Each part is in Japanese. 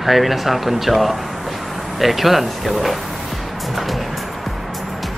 はい皆さんこんにちは、えー今日なんですけど、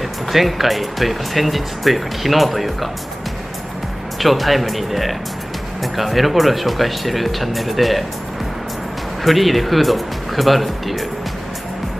えっと前回というか先日というか昨日というか超タイムリーでなんかメルボルンを紹介してるチャンネルでフリーでフードを配るっていう、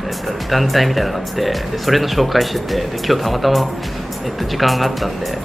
えっと、団体みたいなのがあってでそれの紹介しててで今日たまたま、えっと、時間があったんで、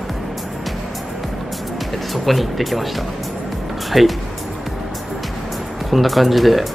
えっと、そこに行ってきました。はい。こんな感じで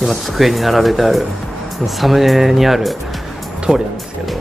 今机に並べてあるサムネにある通りなんですけど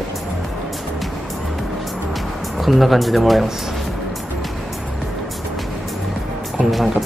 こんな感じでもらえます。こんななんか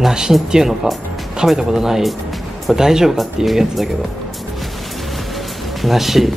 梨っていうのか食べたことないこれ大丈夫かっていうやつだけど梨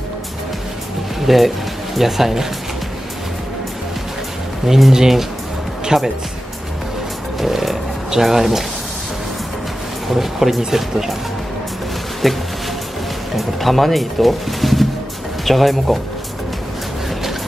で野菜ね。人参キャベツえーじゃがいも。これこれ2セットじゃん。でこれ玉ねぎとじゃがいもか。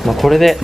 まあこれで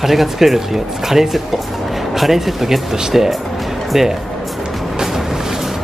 カレーが作れるっていうやつカレーセット。カレーセットゲットしてで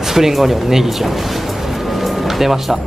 spring onion ネギじゃん。出ました。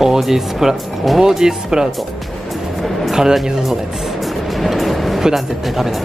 オージースプラオージースプラウト。体に良さそうなやつ。普段絶対食べない。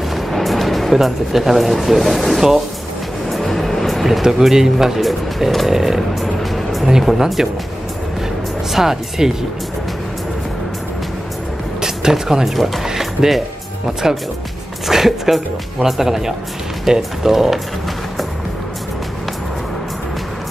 普段絶対食べないやつ。とレッドグリーンバジル。えー、何これなんて読むの？サーディセイジ。絶対使わないでしょこれ。で、まあ、使うけど。使う 使うけど。もらったからには。えーっと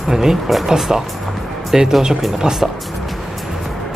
何？これパスタ？冷凍食品のパスタ。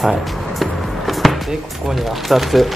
はい。でここには2つ。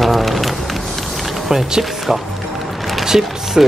あーこれ、チップスか。チップス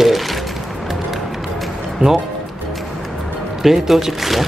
の冷凍チップスね。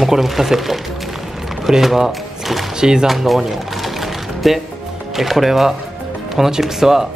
もうこれも2セット。フレーバー付きチーズオニオン。でえこれはこのチップスは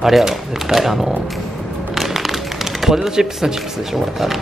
あれやろ絶対あのポテトチップスのチップスでしょこれ多分。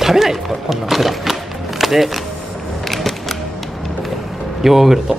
食べないよこれこんなん普段。でヨーグルト。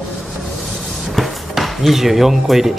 24個入り。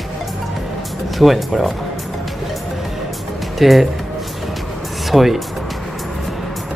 すごいねこれは。でソイ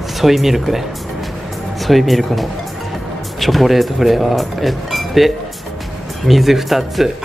ソイミルクね。ソイミルクのチョコレートフレーバーで水2つ。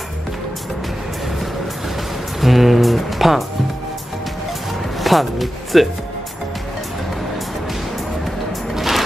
うんパン。パン3つ。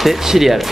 でシリアル。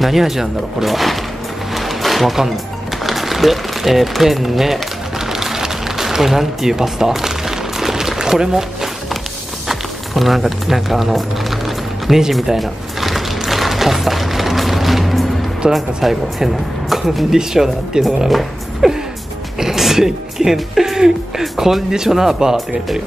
何味なんだろうこれは。わかんない。で、えーペンネこれなんていうパスタ？これもこのなんかなんかあのネジみたいなパスタ。となんか最後変なコンディショナーっていうのかなこれ。石鹸コンディショナーバーって書いてあるよ。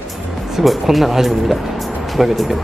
すごいこんなの初めて見た。ふざけてるけど。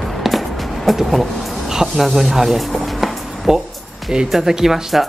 あとこのは謎に歯磨き粉。を、えーいただきました。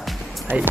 はい。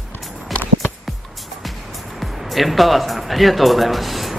エンパワーさんありがとうございます。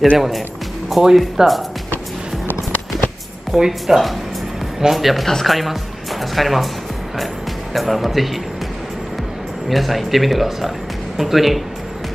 いやでもねこういったこういったものってやっぱ助かります。助かります。はい。だからまあぜひ皆さん行ってみてください。本当に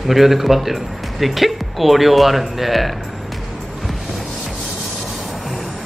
無料で配ってるんで結構量あるんで、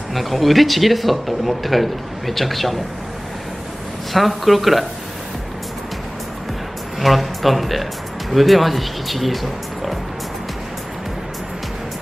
うんなんか腕ちぎれそうだった俺持って帰るとめちゃくちゃもう。3袋くらい。もらったんで腕マジ引きちぎりそうだったから。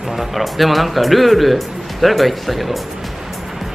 まあだからでもなんかルール誰か言ってたけど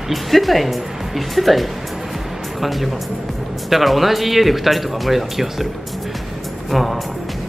1世帯に1世帯感じかな。だから同じ家で2人とか無理な気がする。まあ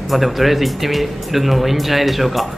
まあでもとりあえず行ってみるのもいいんじゃないでしょうか。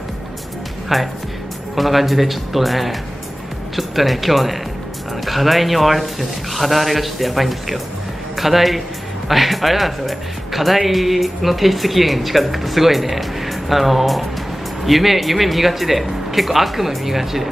はい。こんな感じでちょっとねちょっとね今日ねあの課題に追われててね肌荒れがちょっとやばいんですけど。課題あれあれなんですよ俺課題の提出期限に近づくとすごいねあの夢夢見がちで結構悪夢見がちで。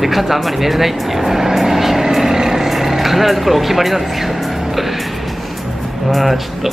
でかつあんまり寝れないっていう。必ずこれお決まりなんですけど。まあちょっと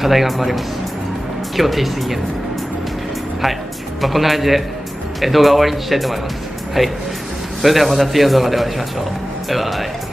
課題頑張ります。今日提出期限。はい、まあ、こんな感じで動画終わりにしたいと思います。はい。それではまた次の動画でお会いしましょう。バイバイ。